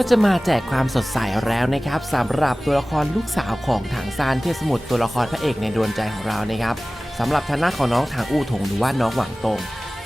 ก็จะมาแจกความสดใสแล้วนะครับสำหรับตัวละครลูกสาวของถังซานเทพสมุทรตัวละครพระเอกในดวงใจของเรานะครับสำหรับทางหน้าของน้องถังอู้ถงหรือว่าน้องหวังตง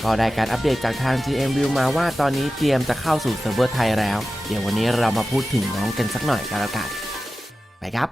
ก็ได้การอัปเดตจากทาง GM View มาว่าตอนนี้เตรียมจะเข้าสู่เซิร์ฟเวอร์ไทยแล้ว เดี๋ยววันนี้เรามาพูดถึงน้องกันสักหน่อยกันแล้วกันไปครับ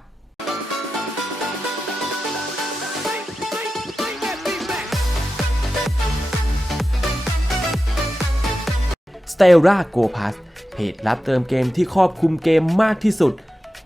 s t e l l a Go Pass เพ จรับเติมเกมที่ครอบคลุมเกมมากที่สุด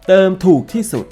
เติมถูกที่สุด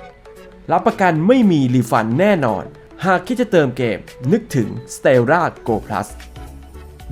รับประกันไม่มีรีฟันแน่นอน หากคิดจะเติมเกมนึกถึง s t e l l a Go Plus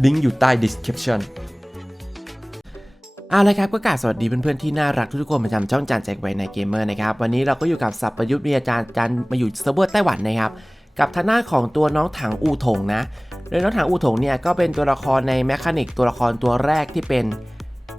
ลิงก์อยู่ใต้ description เอาละครับก็กราบสวัสดีเพื่อนๆที่น่ารักทุกคนประจำช่องจานแจกไว้ในเกมเมอร์นะครับ วันนี้เราก็อยู่กับสับประยุทธ์มีอาจารย์จันมาอยู่เซิร์ฟเวอร์ไต้หวันนะครับ กับทางหน้าของตัวน้องถังอูถงนะโดยน้องถังอูถงเนี่ยก็เป็นตัวละครในแมคานิกตัวละครตัวแรกที่เป็น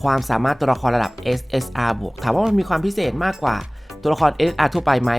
ความสามารถตัวละครระดับ SSR บวกถามว่ามันมีความพิเศษมากกว่าตัวละคร SSR ทั่วไปไหม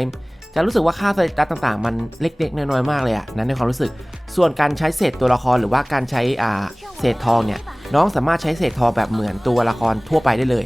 จะรู้สึกว่าค่าสเตตัสต่างๆ มันเล็กๆ น้อยๆ มากเลยอะนั้นในความรู้สึก ส่วนการใช้เศษตัวละครหรือว่าการใช้อ่าเศษทองเนี่ยน้องสามารถใช้เศษทองแบบเหมือนตัวละครทั่วไปได้เลย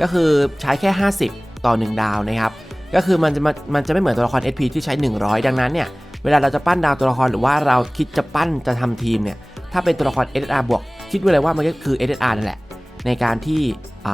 ก็คือใช้แค่ 50 ต่อ 1 ดาวนะครับก็คือมันจะมันจะไม่เหมือนตัวละคร SP ที่ใช้ 100 ดังนั้นเนี่ยเวลาเราจะปั้นดาวตัวละครหรือว่าเราคิดจะปั้นจะทำทีมเนี่ยถ้าเป็นตัวละคร SSR บวกคิดไว้เลยว่ามันก็คือ SSR นั่นแหละ ในการที่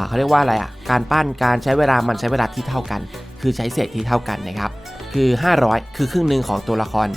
เขาเรียกว่าอะไรอะการปั้นการใช้เวลามันใช้เวลาที่เท่ากัน คือใช้เศษที่เท่ากันนะครับคือ 500 คือครึ่งหนึ่งของตัวละคร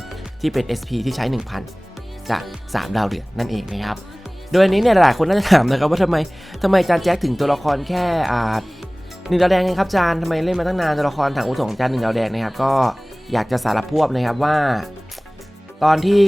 ที่เป็น SP ที่ใช้ 1,000 จาก 3 ดาวเดือนนั่นเองนะครับ โดยอันนี้เนี่ยหลายคนน่าจะถามนะครับว่าทำไมทำไมจานแจ็คถึงตัวละครแค่หนึ่งดาวแดงเองครับจานทำไมเล่นมาตั้งนานตัวละครถังอุถงจานหนึ่งดาวแดงนะครับก็อยากจะสารพวบนะครับว่า ตอนที่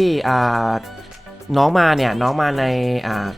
น้องมาเนี่ยน้องมาใน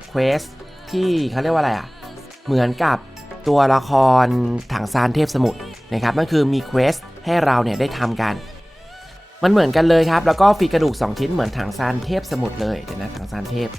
เควสที่เขาเรียกว่าอะไรอะ เหมือนกับตัวละครถังซานเทพสมุทรนะครับนั่นคือมีเควสให้เราเนี่ยได้ทำกัน มันเหมือนกันเลยครับ แล้วก็ฟีกระดูก 2 ชิ้นเหมือนถังซานเทพสมุทรเลยเดี๋ยวนะถังซานเทพ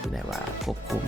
อยู่ไหนว่าควบคุม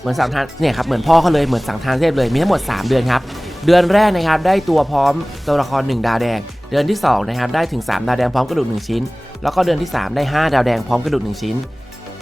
เหมือนสังทานเนี่ยครับเหมือนพ่อเขาเลยเหมือนสังทานเทพเลยมีทั้งหมด 3 เดือนครับ เดือนแรกนะครับได้ตัวพร้อมตัวละคร 1 ดาวแดง เดือนที่2นะครับได้ถึง 3 ดาวแดงพร้อมกระดูก1ชิ้น แล้วก็เดือนที่ 3 ได้ 5 ดาวแดงพร้อมกระดูก1ชิ้น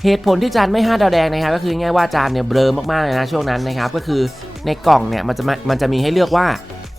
เหตุผลที่จานไม่5ดาวแดงนะครับก็คือง่ายว่าจานเนี่ยเบลอมากๆเลยนะช่วงนั้นนะครับก็คือในกล่องเนี่ยมันจะมามันจะมีให้เลือกว่า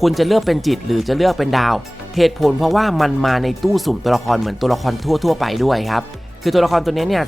คุณจะเลือกเป็นจิตหรือจะเลือกเป็นดาว เหตุผลเพราะว่ามันมาในตู้สุ่มตัวละครเหมือนตัวละครทั่ว ๆ ไปด้วยครับคือตัวละครตัวนี้เนี่ย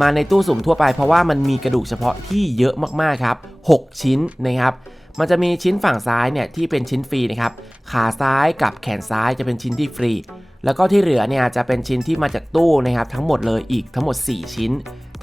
มาในตู้สุ่มทั่วไปเพราะว่ามันมีกระดูกเฉพาะที่เยอะมากๆครับ 6 ชิ้นนะครับ มันจะมีชิ้นฝั่งซ้ายเนี่ยที่เป็นชิ้นฟรีนะครับ ขาซ้ายกับแขนซ้ายจะเป็นชิ้นที่ฟรี แล้วก็ที่เหลือเนี่ยจะเป็นชิ้นที่มาจากตู้นะครับทั้งหมดเลยอีกทั้งหมด 4 ชิ้น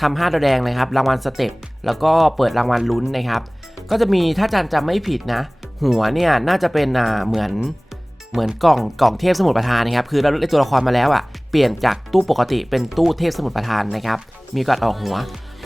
ทำ5ดาวแดงนะครับ รางวัลสเต็ปแล้วก็เปิดรางวัลลุ้นนะครับ ก็จะมีถ้าจันจำไม่ผิดนะ หัวเนี่ยน่าจะเป็นอ่าเหมือนเหมือนกล่องกล่องเทพสมุทรประทานนะครับคือเราเล่นตัวละครมาแล้วอะเปลี่ยนจากตู้ปกติเป็นตู้เทพสมุทรประทานนะครับ มีกัดออกหัว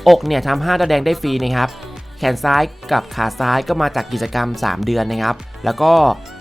อกเนี่ยทำห้าดาวแดงได้ฟรีนะครับแขนซ้ายกับขาซ้ายก็มาจากกิจกรรม 3 เดือนนะครับ แล้วก็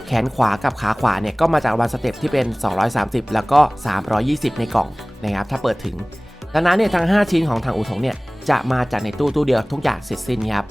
แขนขวากับขาขวาเนี่ยก็มาจากวันสเต็ปที่เป็น 230 แล้วก็ 320 ในกล่องนะครับ ถ้าเปิดถึง ดังนั้นเนี่ยทั้ง 5 ชิ้นของทางอุทงเนี่ยจะมาจากในตู้ตู้เดียวทุกอย่างเสร็จสิ้นครับ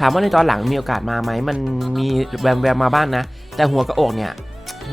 ถามว่าในตอนหลังมีโอกาสมาไหมมันมีแวมแวมมาบ้างนะ แต่หัวกระอกเนี่ย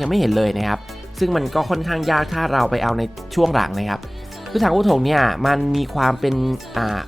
ยังไม่เห็นเลยนะครับซึ่งมันก็ค่อนข้างยากถ้าเราไปเอาในช่วงหลังนะครับคือทางอุทงเนี่ยมันมีความเป็น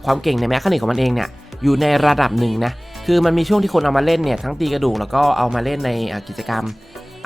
ความเก่งในแมคานิกของมันเองเนี่ยอยู่ในระดับหนึ่งนะคือมันมีช่วงที่คนเอามาเล่นเนี่ยทั้งตีกระดูกแล้วก็เอามาเล่นในกิจกรรม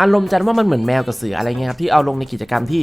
อารมณ์จันว่ามันเหมือนแมวกับเสืออะไรเงี้ยครับที่เอาลงในกิจกรรมที่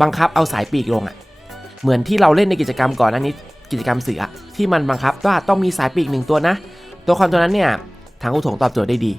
บังคับเอาสายปีกลงอะ่ะ เหมือนที่เราเล่นในกิจกรรมก่อนหน้านี้กิจกรรมเสือที่มันบังคับว่าต้องมีสายปีกหนึ่งตัวนะ ตัวละครตัวนั้นเนี่ยทางอุทงตอบโจทย์ได้ดี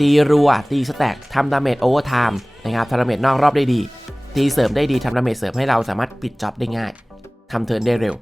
ตีรัว ตีสแต็กทำดาเมจโอเวอร์ไทม์นะครับทำดาเมจนอกรอบได้ดี ตีเสริมได้ดีทำดาเมจเสริมให้เราสามารถปิดจ็อบได้ง่ายทำเทิร์นได้เร็ว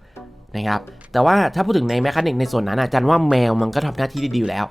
นะครับแต่ว่าถ้าพูดถึงในแมคานิกในส่วนนั้นอาจันว่าแมวมันก็ทำหน้าที่ได้ดีอยู่แล้ว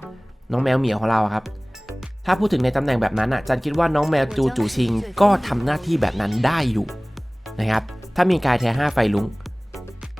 น้องแมวเหมียวของเราครับถ้าพูดถึงในตำแหน่งแบบนั้นอะจันคิดว่าน้องแมวจูจูชิงก็ทำหน้าที่แบบนั้นได้อยู่นะครับ ถ้ามีกายแท้5ไฟลุง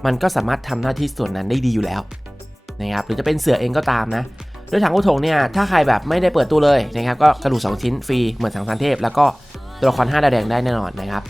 มันก็สามารถทำหน้าที่ส่วนนั้นได้ดีอยู่แล้วนะครับหรือจะเป็นเสือเองก็ตามนะโดยถังอุทงเนี่ยถ้าใครแบบไม่ได้เปิดตู้เลยนะครับก็กระดูก2ชิ้นฟรีเหมือนสังสารเทพ แล้วก็ตัวละคร5ดาวแดงได้แน่นอนนะครับ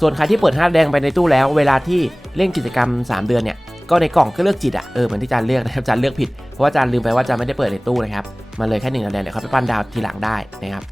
ส่วนใครที่เปิด5ดาวแดงไปในตู้แล้ว เวลาที่เล่นกิจกรรม 3 เดือนเนี่ยก็ในกล่องก็เลือกจิตอะเออเหมือนที่จานเลือกนะครับจานเลือกผิดเพราะว่าจานลืมไปว่าจานไม่ได้เปิดในตู้นะครับมันเลยแค่หนึ่งดาวแดงเดี๋ยวเขาไปปั้นดาวทีหลังได้นะครับ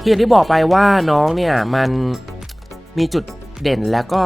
ที่อย่างที่บอกไปว่าน้องเนี่ยมันมีจุด เด่นแล้วก็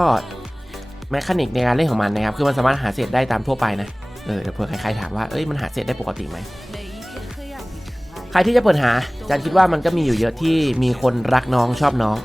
แมคานิกในการเล่นของมันนะครับ คือมันสามารถหาเศษได้ตามทั่วไปนะ เออเผื่อใครๆถามว่า เอ้ย มันหาเศษได้ปกติไหม ใครที่จะเปิดหาจันคิดว่ามันก็มีอยู่เยอะที่มีคนรักน้องชอบน้อง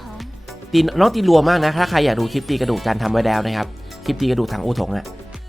ตีน้องตีรัวมากนะ ถ้าใครอยากดูคลิปตีกระดูกจานทำไว้แล้วนะครับ คลิปตีกระดูกถังอูถงอะ่ะ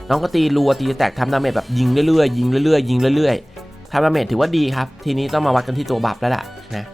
น้องก็ตีรัวตีแตกทำดาเมจแบบยิงเรื่อยๆยิงเรื่อยๆยิงเรื่อยๆทำดาเมจถือว่าดีครับ ทีนี้ต้องมาวัดกันที่ตัวบัฟแล้วล่ะนะ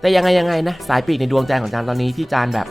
แต่ยังไงยังไงนะ สายปีกในดวงใจของจานตอนนี้ที่จันแบบ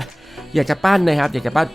อยากจะปั้นนะครับ อยากจะปั้น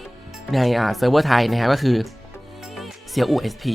ในอ่าเซิร์ฟเวอร์ไทยนะครับก็คือเซียอูเอสพี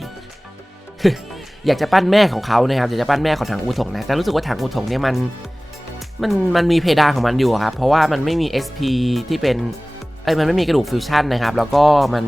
อยากจะปั้นแม่ของเขานะครับอยากจะปั้นแม่ของถังอูถงนะแต่รู้สึกว่าถังอูถงเนี่ยมันมันมันมีเพดานของมันอยู่ครับเพราะว่ามันไม่มี SP ที่เป็นเอ้ยมันไม่มีกระดูกฟิวชั่นนะครับแล้วก็มัน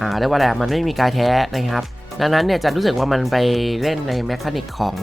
อ่าเรียกว่าอะไรมันไม่มีกายแท้นะครับ ดังนั้นเนี่ยจะรู้สึกว่ามันไปเล่นในแมคานิกของ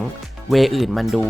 เวอื่นมันดู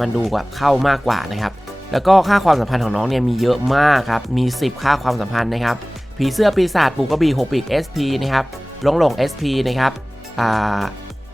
มันดูแบบเข้ามากกว่านะครับ แล้วก็ค่าความสัมพันธ์ของน้องเนี่ยมีเยอะมากครับ มี 10 ค่าความสัมพันธ์นะครับ ผีเสื้อปีศาจปูกระบี่หกปีก SP นะครับลงหลง SP นะครับ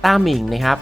ต้าหมิงนะครับ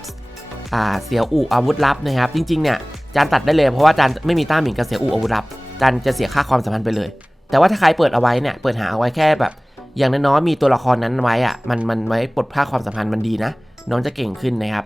เสียวอู่อาวุธลับนะครับ จริงๆเนี่ยจานตัดได้เลยเพราะว่าจานไม่มีต้าหมิงกับเสียวอู่อาวุธลับจานจะเสียค่าความสัมพันธ์ไปเลย แต่ว่าถ้าใครเปิดเอาไว้เนี่ยเปิดหาเอาไว้แค่แบบ อย่างน้อยๆมีตัวละครนั้นไว้อะมันมันไว้ปลดค่าความสัมพันธ์มันดีนะ น้องจะเก่งขึ้นนะครับ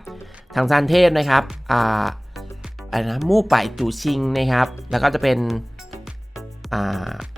ทางซานเทพนะครับอ่า อะไรนะมู่ไปจูชิงนะครับ แล้วก็จะเป็น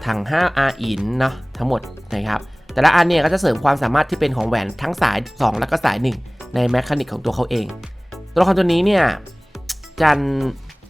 ถัง5อาอินเนาะทั้งหมดนะครับ แต่ละอันเนี่ยก็จะเสริมความสามารถที่เป็นของแหวนทั้งสาย 2 แล้วก็สาย 1 ในแมคานิกของตัวเขาเอง ตัวละครตัวนี้เนี่ยจัน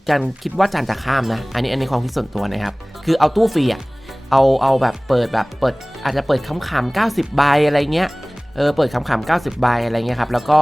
จันคิดว่าจันจะข้ามนะ อันนี้อันนี้ความคิดส่วนตัวนะครับ คือเอาตู้ฟรีอะเอาเอาแบบเปิดแบบเปิดอาจจะเปิดคำๆ90ใบอะไรเงี้ยเออเปิดคำๆ90ใบอะไรเงี้ยครับแล้วก็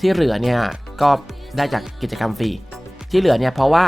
ที่เหลือเนี่ยก็ได้จากกิจกรรมฟรี ที่เหลือเนี่ยเพราะว่า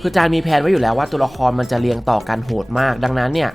คือจานมีแผนไว้อยู่แล้วว่าตัวละครมันจะเรียงต่อกันโหดมาก ดังนั้นเนี่ย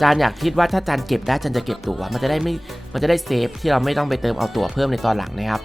จานอยากคิดว่าถ้าจานเก็บได้จานจะเก็บตัวมันจะได้ไม่มันจะได้เซฟที่เราไม่ต้องไปเติมเอาตัวเพิ่มในตอนหลังนะครับ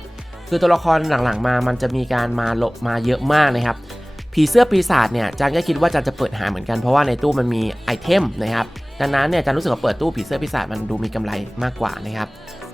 คือตัวละครหลังๆมา มันจะมีการมาโลมาเยอะมากนะครับผีเสื้อปีศาจเนี่ยจานก็คิดว่าจานจะเปิดหาเหมือนกันเพราะว่าในตู้มันมีไอเทมนะครับดังนั้นเนี่ยจานรู้สึกว่าเปิดตู้ผีเสื้อปีศาจมันดูมีกำไรมากกว่านะครับ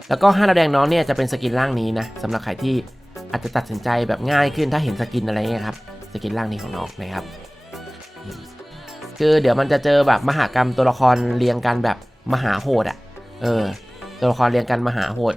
แล้วก็ห้าดาวแดงน้องเนี่ยจะเป็นสกินล่างนี้นะสำหรับใครที่อาจจะตัดสินใจแบบง่ายขึ้นถ้าเห็นสกินอะไรเงี้ยครับ สกินล่างนี้ของน้องนะครับ คือเดี๋ยวมันจะเจอแบบมหากรรมตัวละครเรียงกันแบบมหาโหดอะ่ะ เออ ตัวละครเรียงกันมหาโหด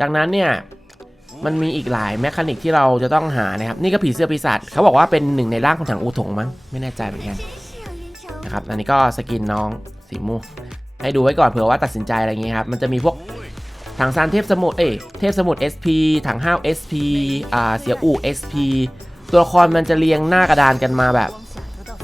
ดังนั้นเนี่ย มันมีอีกหลายแมคานิกที่เราจะต้องหานะครับ นี่ก็ผีเสื้อปีศาจเขาบอกว่าเป็นหนึ่งในร่างของถังอูถงมั้ง ไม่แน่ใจเหมือนกันนะครับ อันนี้ก็สกินน้องสีม่วงให้ดูไว้ก่อนเผื่อว่าตัดสินใจอะไรอย่างเงี้ยครับ มันจะมีพวกถังซานเทพสมุทรเอ้เทพสมุทร SP ถังห้าว SP อ่า เสียอู่ SP ตัวละครมันจะเรียงหน้ากระดานกันมาแบบ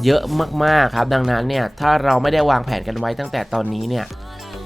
เยอะมากๆครับ ดังนั้นเนี่ยถ้าเราไม่ได้วางแผนกันไว้ตั้งแต่ตอนนี้เนี่ย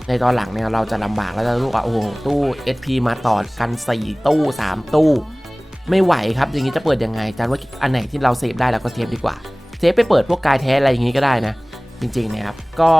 ในตอนหลังเนี่ยเราจะลำบากแล้วจะรู้ว่าโอ้โหตู้ SP มาต่อกัน 4 ตู้ 3 ตู้ ไม่ไหวครับอย่างนี้จะเปิดยังไงจันว่าอันไหนที่เราเซฟได้เราก็เซฟดีกว่าเซฟไปเปิดพวกกายแท้อะไรอย่างนี้ก็ได้นะ จริงๆนะครับก็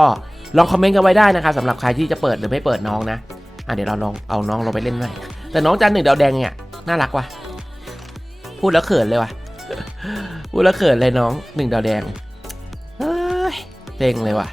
ลองคอมเมนต์กันไว้ได้นะครับสำหรับใครที่จะเปิดหรือไม่เปิดน้องนะอะเดี๋ยวเราลองเอาน้องเราไปเล่นหน่อยแต่น้องจันหนึ่งดาวแดงเนี่ยน่ารักว่ะพูดแล้วเขินเลยว่ะ พูดแล้วเขินเลยน้องหนึ่งดาวแดงเต็งเลยว่ะ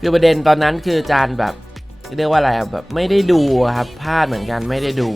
คือประเด็นตอนนั้นคือจานแบบเรียกว่าอะไรแบบไม่ได้ดูครับพลาดเหมือนกันไม่ได้ดู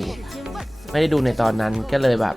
ไม่ได้ดูในตอนนั้นก็เลยแบบ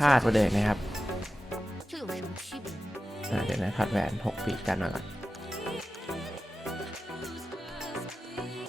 พลาดไปเลยนะครับเดี๋ยวนะถอดแหวน6ปีกันมาก่อน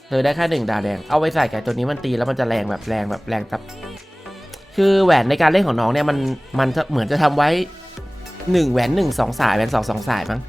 เลยได้แค่หนึ่งดาวแดง เอาไว้ใส่ไก่ตัวนี้มันตีแล้วมันจะแรงแบบแรงแบบแรงตับ คือแหวนในการเล่นของน้องเนี่ยมันมันเหมือนจะทำไว้หนึ่งแหวนหนึ่งสองสายแหวนสองสองสายมั้ง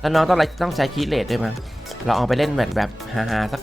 แล้วน้องต้องไรต้องใช้คีเลทด้วยมั้งเราเอาไปเล่นแหวนแบบฮาๆสัก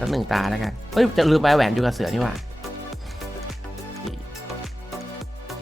สักหนึ่งตาแล้วกันเฮ้ยจะลืมไปแหวนอยู่กับเสือนี่ว่า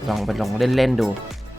ลองไปลองเล่นๆดู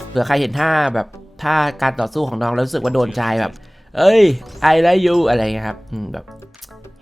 เผื่อใครเห็นท่าแบบท่าการต่อสู้ของน้องแล้วรู้สึกว่าโดนใจแบบ เอ้ยไอไลยูอะไรเงี้ยครับอืมแบบ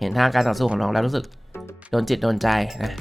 เห็นท่าการต่อสู้ของน้องแล้วรู้สึกโดนจิตโดนใจนะ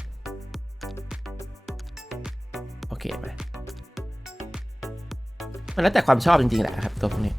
มันแล้วแต่ความชอบจริงๆแหละครับตัวพวกนี้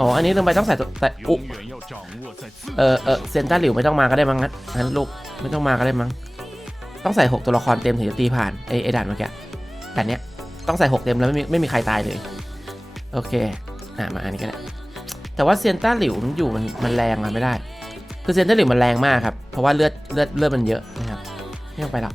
อ๋อ อันนี้ลงไปต้องใส่ตัวแต่อุเออเออเซนต้าหลิวไม่ต้องมาก็ได้มั้งงั้นงั้นลูกไม่ต้องมาก็ได้มั้ง ต้องใส่หกตัวละครเต็มถึงจะตีผ่านไอไอด่านเมื่อกี้ด่านเนี้ยต้องใส่หกเต็มแล้วไม่มีไม่มีใครตายเลย โอเค อ่ามาอันนี้ก็ได้ แต่ว่าเซนต้าหลิวมันอยู่มันมันแรงมาไม่ได้ คือเซนต้าหลิวมันแรงมากครับ เพราะว่าเลือดเลือดเลือดมันเยอะนะครับ ไม่ต้องไปหรอก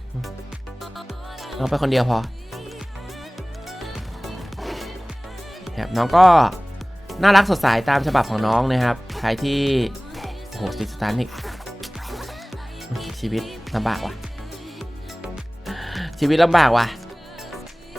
น้องไปคนเดียวพอครับน้องก็น่ารักสดใสตามฉบับของน้องนะครับใครที่โอ้โหติดสตาร์นิกชีวิตลำบากว่ะ ชีวิตลำบากว่ะ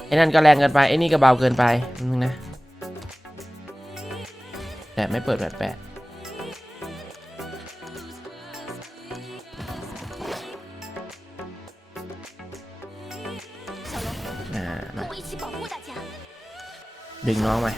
ไอ้นั่นก็แรงเกินไปไอ้นี่ก็เบาเกินไปนึงนะแต่ไม่เปิดแปดแปด ดึงน้องไป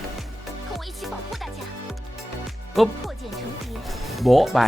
ปุ๊บโบไป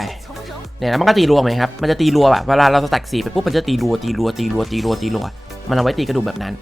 เนี่ยนะมันก็ตีรัวไหมครับ มันจะตีรัวแบบเวลาเราสแต็กสีไปปุ๊บมันจะตีรัวตีรัวตีรัวตีรัวตีรัว มันเอาไว้ตีกระดูกแบบนั้น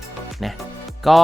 นะก็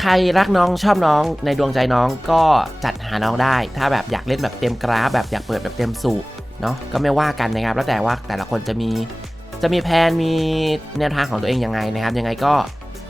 ใครรักน้องชอบน้องในดวงใจน้องก็จัดหาน้องได้ ถ้าแบบอยากเล่นแบบเต็มกราฟแบบอยากเปิดแบบเต็มสูบเนาะก็ไม่ว่ากันนะครับ แล้วแต่ว่าแต่ละคนจะมีจะมีแพนมีแนวทางของตัวเองยังไงนะครับ ยังไงก็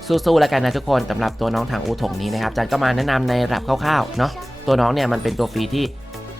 สู้ๆแล้วกันนะทุกคนสำหรับตัวน้องถังอูถงนี้นะครับจันก็มาแนะนำในระดับคร่าวๆเนาะตัวน้องเนี่ยมันเป็นตัวฟรีที่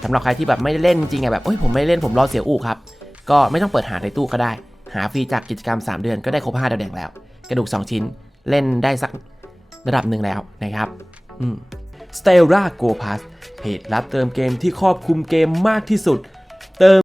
สำหรับใครที่แบบไม่ได้เล่นจริงอะแบบเอ้ยผมไม่เล่นผมรอเสียอู่ครับก็ไม่ต้องเปิดหาในตู้ก็ได้ หาฟรีจากกิจกรรม 3 เดือนก็ได้ครบ5ดาวแดงแล้ว กระดูก 2 ชิ้นเล่นได้สักระดับหนึ่งแล้วนะครับอืม s t e l l a Go Pass เพจรับเติมเกมที่ครอบคลุมเกมมากที่สุด เติม